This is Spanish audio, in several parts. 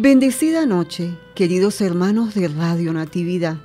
Bendecida noche, queridos hermanos de Radio Natividad.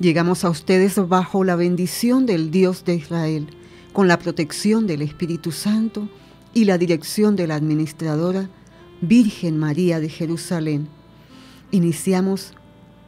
Llegamos a ustedes bajo la bendición del Dios de Israel, con la protección del Espíritu Santo y la dirección de la administradora Virgen María de Jerusalén. Iniciamos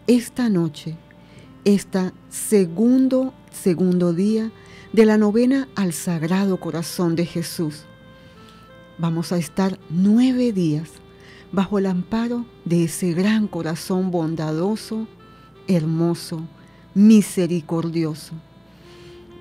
esta noche, esta segundo, segundo día de la novena al Sagrado Corazón de Jesús. Vamos a estar nueve días bajo el amparo de ese gran corazón bondadoso, hermoso, misericordioso.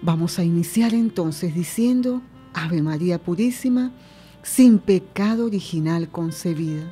Vamos a iniciar entonces diciendo, Ave María Purísima, sin pecado original concebida.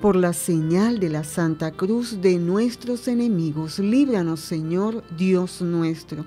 Por la señal de la Santa Cruz de nuestros enemigos, líbranos Señor Dios nuestro,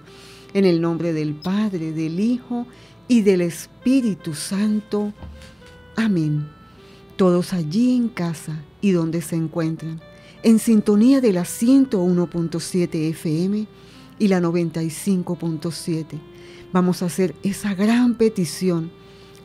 en el nombre del Padre, del Hijo y del Espíritu Santo. Amén todos allí en casa y donde se encuentran, en sintonía de la 101.7 FM y la 95.7. Vamos a hacer esa gran petición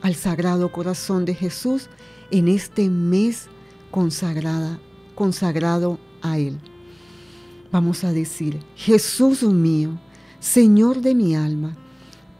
al Sagrado Corazón de Jesús en este mes consagrada, consagrado a Él. Vamos a decir, Jesús mío, Señor de mi alma,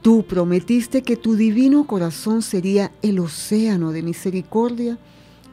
tú prometiste que tu divino corazón sería el océano de misericordia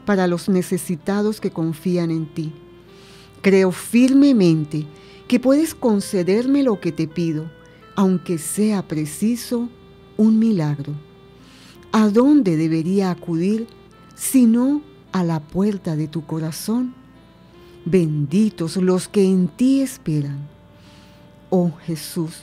para los necesitados que confían en ti. Creo firmemente que puedes concederme lo que te pido, aunque sea preciso un milagro. ¿A dónde debería acudir sino a la puerta de tu corazón? Benditos los que en ti esperan. Oh Jesús,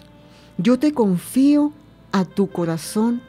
yo te confío a tu corazón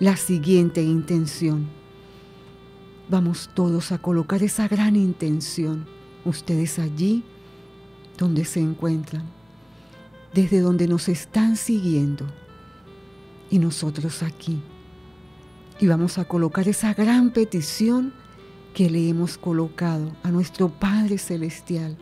la siguiente intención vamos todos a colocar esa gran intención, ustedes allí donde se encuentran, desde donde nos están siguiendo y nosotros aquí. Y vamos a colocar esa gran petición que le hemos colocado a nuestro Padre Celestial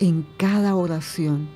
en cada oración.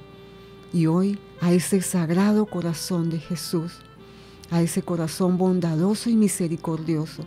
Y hoy a ese sagrado corazón de Jesús, a ese corazón bondadoso y misericordioso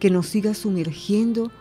que nos siga sumergiendo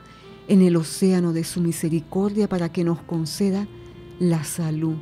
en el océano de su misericordia para que nos conceda la salud,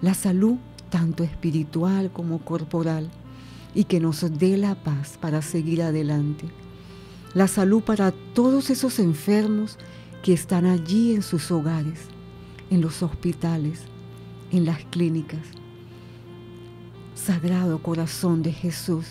la salud tanto espiritual como corporal, y que nos dé la paz para seguir adelante. La salud para todos esos enfermos que están allí en sus hogares, en los hospitales, en las clínicas. Sagrado corazón de Jesús,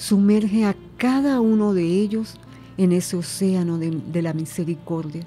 sumerge a cada uno de ellos en ese océano de, la misericordia,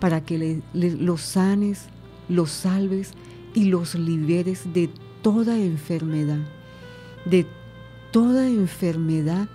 para que los sanes, los salves y los liberes de toda enfermedad, de toda enfermedad,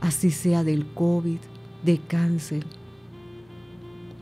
así sea del COVID, de cáncer,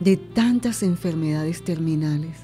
de tantas enfermedades terminales,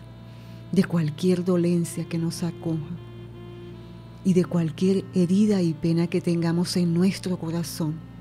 de cualquier dolencia que nos acoja y de cualquier herida y pena que tengamos en nuestro corazón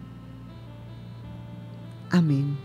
Amén.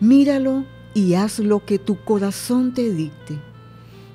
Míralo y haz lo que tu corazón te dicte,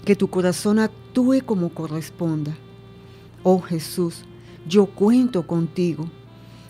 que tu corazón actúe como corresponda. Oh Jesús, yo cuento contigo,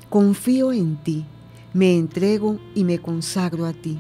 confío en ti, me entrego y me consagro a ti,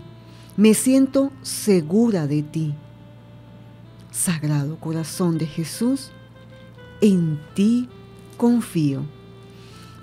me siento segura de ti. Sagrado corazón de Jesús, en ti confío.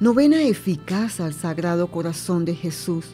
Novena eficaz al Sagrado Corazón de Jesús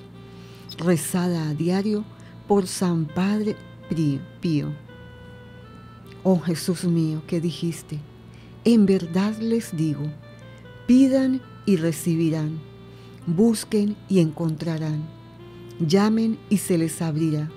rezada a diario por San Padre Pío. Oh Jesús mío, que dijiste, en verdad les digo, pidan y recibirán, busquen y encontrarán, llamen y se les abrirá.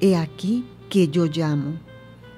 He aquí que yo llamo,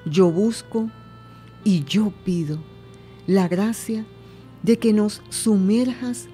yo busco y yo pido la gracia de que nos sumerjas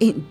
en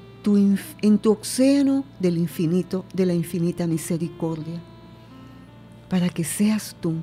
en tu océano del infinito, de la infinita misericordia, para que seas tú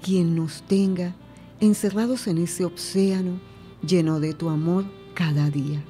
quien nos tenga encerrados en ese océano lleno de tu amor cada día.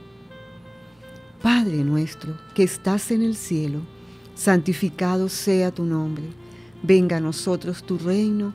Padre nuestro que estás en el cielo, santificado sea tu nombre, venga a nosotros tu reino,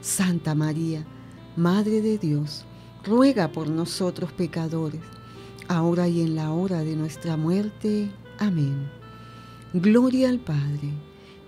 Santa María, Madre de Dios, ruega por nosotros pecadores ahora y en la hora de nuestra muerte. Amén. Gloria al Padre,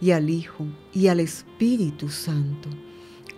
y al Hijo, y al Espíritu Santo,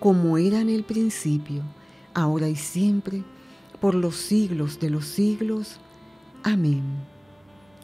como era en el principio, ahora y siempre, por los siglos de los siglos. Amén.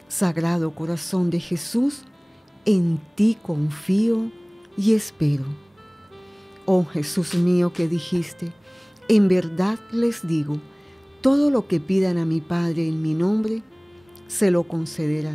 Sagrado corazón de Jesús, en ti confío y espero. Oh Jesús mío que dijiste, en verdad les digo, todo lo que pidan a mi Padre en mi nombre, se lo concederá.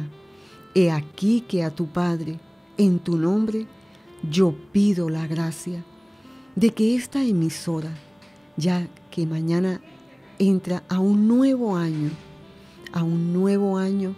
He aquí que a tu Padre, en tu nombre, yo pido la gracia de que esta emisora, ya que mañana entra a un nuevo año, a un nuevo año,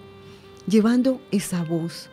llevando esa voz,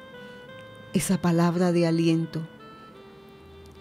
esa palabra de aliento,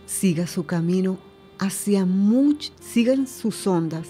siga su camino hacia much, sigan sus ondas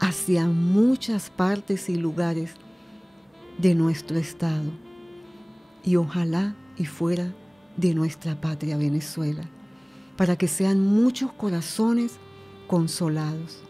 hacia muchas partes y lugares de nuestro estado y ojalá y fuera de nuestra patria Venezuela, para que sean muchos corazones consolados.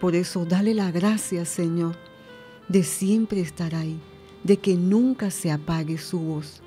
Por eso dale la gracia, Señor, de siempre estar ahí, de que nunca se apague su voz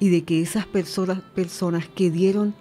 y de que esas personas, personas que dieron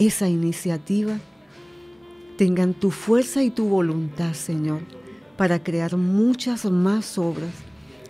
esa iniciativa tengan tu fuerza y tu voluntad, Señor, para crear muchas más obras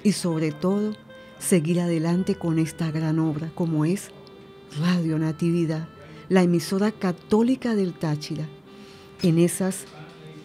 y sobre todo seguir adelante con esta gran obra como es Radio Natividad, la emisora católica del Táchira. En esas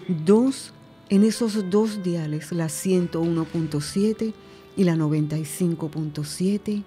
dos, en esos dos diales, la 101.7 y la 95.7.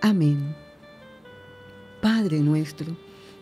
Amén. Padre nuestro,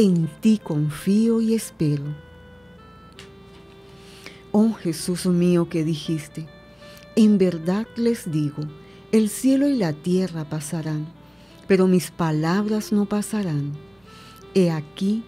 en ti confío y espero. Oh Jesús mío que dijiste, en verdad les digo, el cielo y la tierra pasarán, pero mis palabras no pasarán. He aquí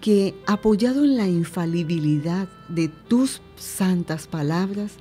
que, apoyado en la infalibilidad de tus santas palabras,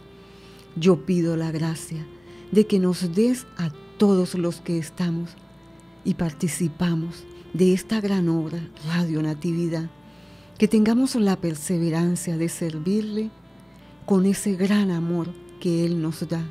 yo pido la gracia de que nos des a todos los que estamos y participamos de esta gran obra, Radio Natividad, que tengamos la perseverancia de servirle con ese gran amor que Él nos da,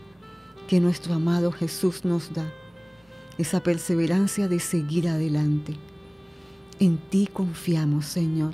que nuestro amado Jesús nos da, esa perseverancia de seguir adelante. En ti confiamos, Señor,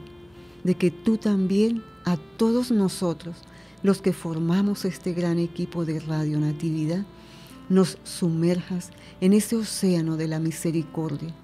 de que tú también a todos nosotros, los que formamos este gran equipo de Radio Natividad, nos sumerjas en ese océano de la misericordia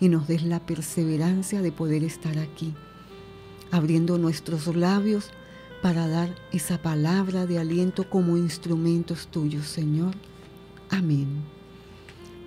y nos des la perseverancia de poder estar aquí, abriendo nuestros labios para dar esa palabra de aliento como instrumentos tuyos, Señor. Amén.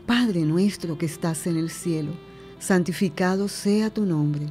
Padre nuestro que estás en el cielo, santificado sea tu nombre.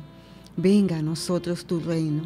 Venga a nosotros tu reino,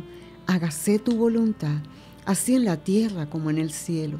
hágase tu voluntad, así en la tierra como en el cielo.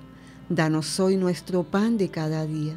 Danos hoy nuestro pan de cada día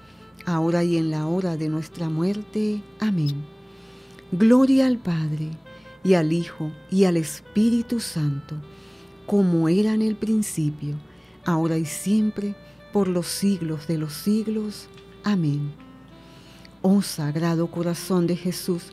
ahora y en la hora de nuestra muerte. Amén. Gloria al Padre, y al Hijo, y al Espíritu Santo, como era en el principio, ahora y siempre, por los siglos de los siglos. Amén. Oh Sagrado Corazón de Jesús,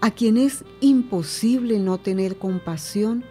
a quien es imposible no tener compasión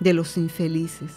de los infelices,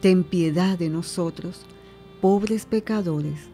ten piedad de nosotros, pobres pecadores,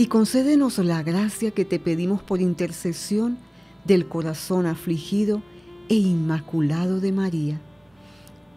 y concédenos la gracia que te pedimos por intercesión del corazón afligido e inmaculado de María,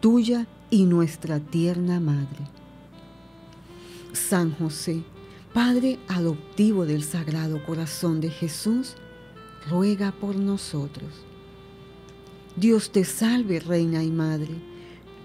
tuya y nuestra tierna Madre. San José, Padre adoptivo del Sagrado Corazón de Jesús, ruega por nosotros. Dios te salve, Reina y Madre,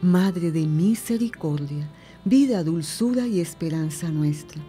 Madre de misericordia, vida, dulzura y esperanza nuestra.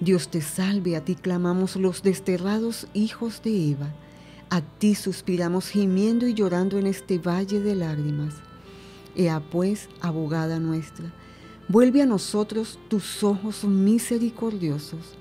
Dios te salve, a ti clamamos los desterrados hijos de Eva, a ti suspiramos gimiendo y llorando en este valle de lágrimas. Ea pues, abogada nuestra, vuelve a nosotros tus ojos misericordiosos,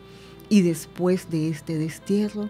y después de este destierro,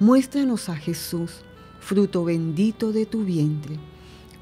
Muéstranos a Jesús, fruto bendito de tu vientre.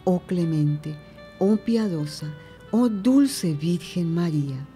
Oh clemente, oh piadosa, oh dulce Virgen María.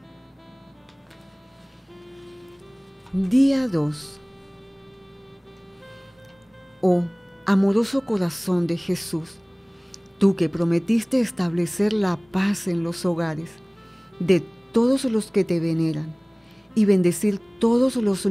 Día 2. Oh amoroso corazón de Jesús, tú que prometiste establecer la paz en los hogares de todos los que te veneran y bendecir todos los,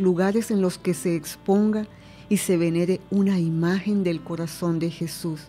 lugares en los que se exponga y se venere una imagen del corazón de Jesús.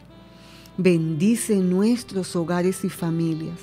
Bendice nuestros hogares y familias.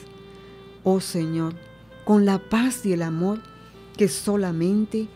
Oh Señor, con la paz y el amor que solamente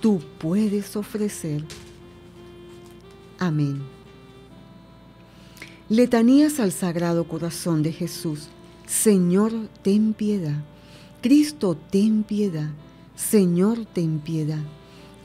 tú puedes ofrecer. Amén. Letanías al Sagrado Corazón de Jesús. Señor, ten piedad. Cristo, ten piedad. Señor, ten piedad.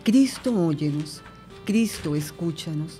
Cristo, óyenos. Cristo, escúchanos.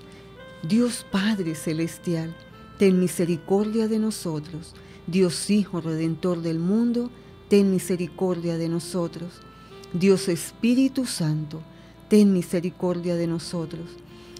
Dios Padre Celestial, ten misericordia de nosotros. Dios Hijo Redentor del mundo, ten misericordia de nosotros. Dios Espíritu Santo, ten misericordia de nosotros.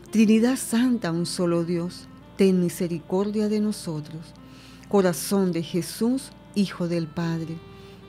Trinidad Santa, un solo Dios, ten misericordia de nosotros. Corazón de Jesús, Hijo del Padre,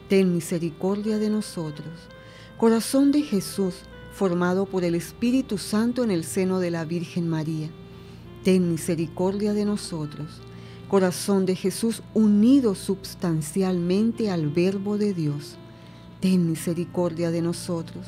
ten misericordia de nosotros. Corazón de Jesús, formado por el Espíritu Santo en el seno de la Virgen María. Ten misericordia de nosotros. Corazón de Jesús unido substancialmente al Verbo de Dios. Ten misericordia de nosotros.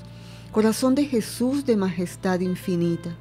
Corazón de Jesús de majestad infinita.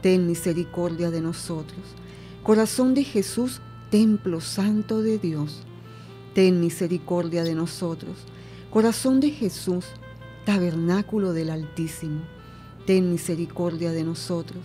Ten misericordia de nosotros. Corazón de Jesús, templo santo de Dios. Ten misericordia de nosotros. Corazón de Jesús, tabernáculo del Altísimo, ten misericordia de nosotros.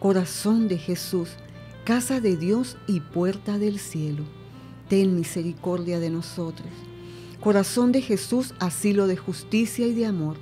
Corazón de Jesús, casa de Dios y puerta del cielo, ten misericordia de nosotros. Corazón de Jesús, asilo de justicia y de amor,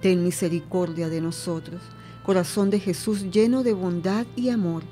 ten misericordia de nosotros. Corazón de Jesús lleno de bondad y amor,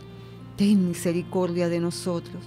ten misericordia de nosotros.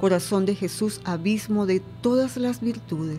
Corazón de Jesús, abismo de todas las virtudes,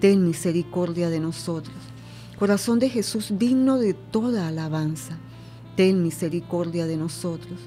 ten misericordia de nosotros. Corazón de Jesús digno de toda alabanza, ten misericordia de nosotros.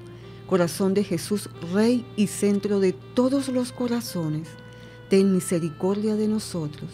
Corazón de Jesús, Rey y centro de todos los corazones, ten misericordia de nosotros.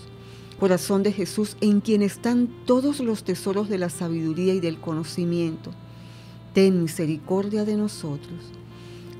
Corazón de Jesús, en quien están todos los tesoros de la sabiduría y del conocimiento, ten misericordia de nosotros.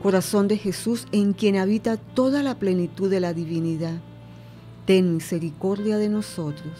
Corazón de Jesús, en quien habita toda la plenitud de la divinidad, ten misericordia de nosotros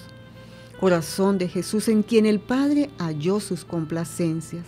Corazón de Jesús en quien el Padre halló sus complacencias,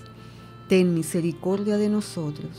ten misericordia de nosotros.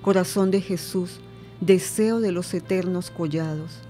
Corazón de Jesús, deseo de los eternos collados,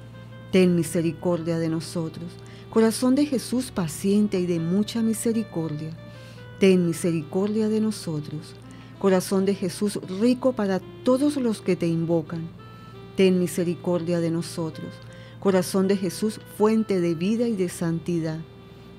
ten misericordia de nosotros. Corazón de Jesús paciente y de mucha misericordia, ten misericordia de nosotros. Corazón de Jesús rico para todos los que te invocan, ten misericordia de nosotros. Corazón de Jesús fuente de vida y de santidad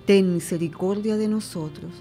ten misericordia de nosotros.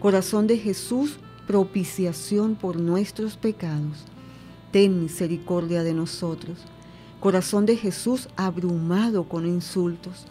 Corazón de Jesús, propiciación por nuestros pecados, ten misericordia de nosotros. Corazón de Jesús abrumado con insultos,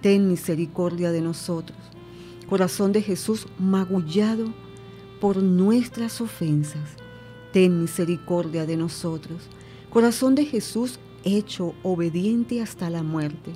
ten misericordia de nosotros. Corazón de Jesús magullado por nuestras ofensas, ten misericordia de nosotros. Corazón de Jesús hecho obediente hasta la muerte,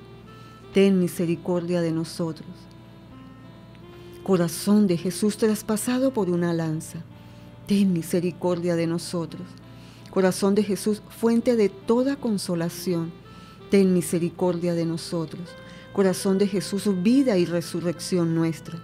ten misericordia de nosotros. Corazón de Jesús traspasado por una lanza, ten misericordia de nosotros. Corazón de Jesús, fuente de toda consolación, ten misericordia de nosotros. Corazón de Jesús, vida y resurrección nuestra,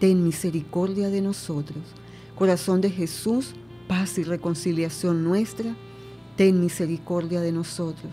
ten misericordia de nosotros. Corazón de Jesús, paz y reconciliación nuestra, ten misericordia de nosotros.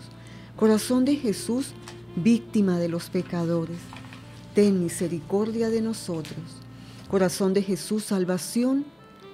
Corazón de Jesús, víctima de los pecadores, ten misericordia de nosotros. Corazón de Jesús, salvación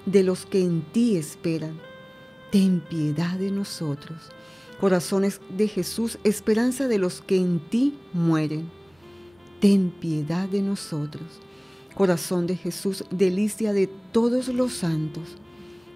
de los que en ti esperan, ten piedad de nosotros. Corazones de Jesús, esperanza de los que en ti mueren, ten piedad de nosotros. Corazón de Jesús, delicia de todos los santos,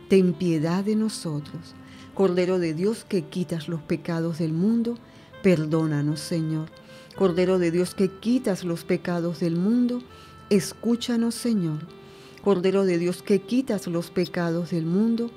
ten piedad de nosotros. Cordero de Dios que quitas los pecados del mundo, perdónanos Señor. Cordero de Dios que quitas los pecados del mundo, escúchanos Señor. Cordero de Dios que quitas los pecados del mundo,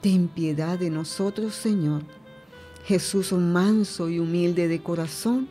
ten piedad de nosotros Señor. Jesús manso y humilde de corazón,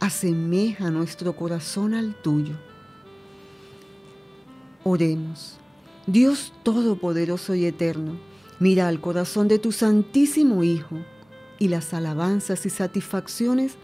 asemeja nuestro corazón al tuyo. Oremos. Dios Todopoderoso y Eterno, mira al corazón de tu Santísimo Hijo y las alabanzas y satisfacciones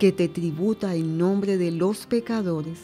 que te tributa en nombre de los pecadores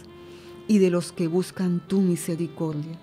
y de los que buscan tu misericordia.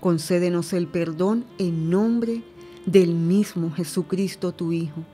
Concédenos el perdón en nombre del mismo Jesucristo tu Hijo,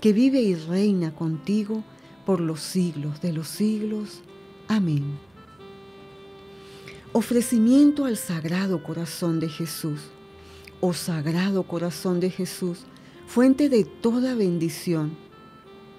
que vive y reina contigo por los siglos de los siglos. Amén. Ofrecimiento al Sagrado Corazón de Jesús. Oh Sagrado Corazón de Jesús, fuente de toda bendición,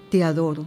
te adoro,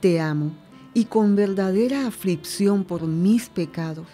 te amo y con verdadera aflicción por mis pecados,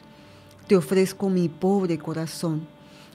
te ofrezco mi pobre corazón.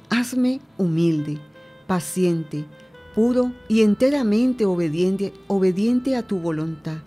Hazme humilde, paciente, puro y enteramente obediente, a tu voluntad.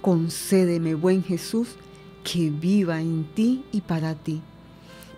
Concédeme, buen Jesús, que viva en ti y para ti.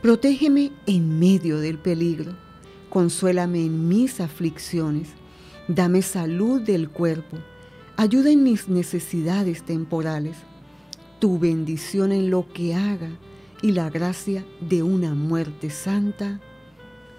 Protégeme en medio del peligro, consuélame en mis aflicciones, dame salud del cuerpo, ayuda en mis necesidades temporales, tu bendición en lo que haga y la gracia de una muerte santa.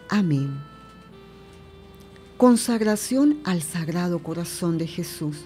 Amén. Consagración al Sagrado Corazón de Jesús.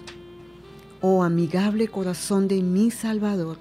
Oh amigable corazón de mi Salvador,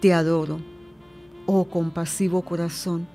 te adoro. Oh compasivo corazón,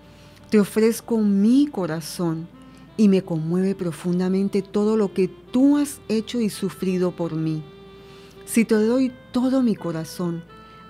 te ofrezco mi corazón y me conmueve profundamente todo lo que tú has hecho y sufrido por mí. Si te doy todo mi corazón,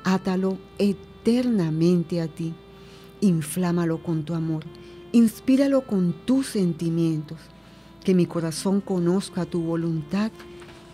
átalo eternamente a ti. Inflámalo con tu amor, inspíralo con tus sentimientos, que mi corazón conozca tu voluntad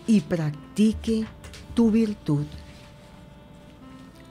y practique tu virtud.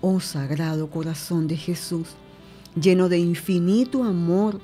Oh Sagrado Corazón de Jesús, lleno de infinito amor,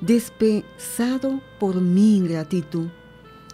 despesado por mi ingratitud,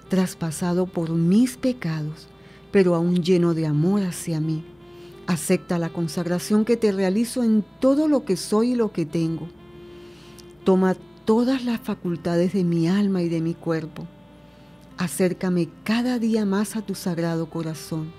traspasado por mis pecados, pero aún lleno de amor hacia mí. Acepta la consagración que te realizo en todo lo que soy y lo que tengo. Toma todas las facultades de mi alma y de mi cuerpo. Acércame cada día más a tu sagrado corazón.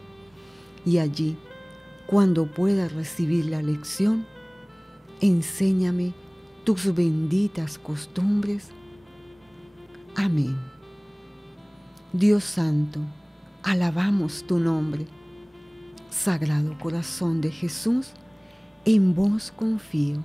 Y allí, cuando pueda recibir la lección, enséñame tus benditas costumbres. Amén. Dios Santo, alabamos tu nombre. Sagrado Corazón de Jesús, en vos confío.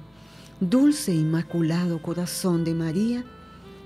Dulce Inmaculado Corazón de María,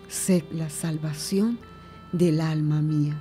sé la salvación del alma mía.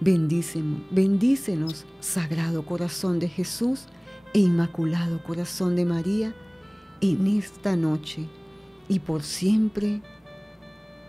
Bendícenos, bendícenos, Sagrado Corazón de Jesús e Inmaculado Corazón de María, en esta noche y por siempre.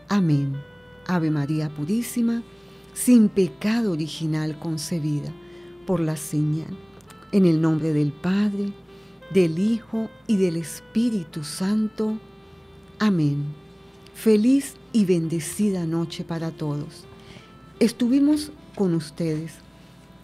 Amén. Ave María Purísima, sin pecado original concebida por la señal. En el nombre del Padre, del Hijo y del Espíritu Santo. Amén. Feliz y bendecida noche para todos. Estuvimos con ustedes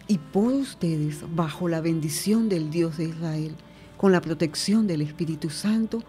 y por ustedes bajo la bendición del Dios de Israel, con la protección del Espíritu Santo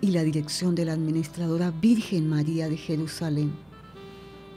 y la dirección de la Administradora Virgen María de Jerusalén.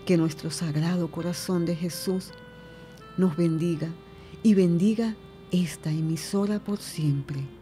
Que nuestro Sagrado Corazón de Jesús nos bendiga y bendiga esta emisora por siempre.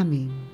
Amén.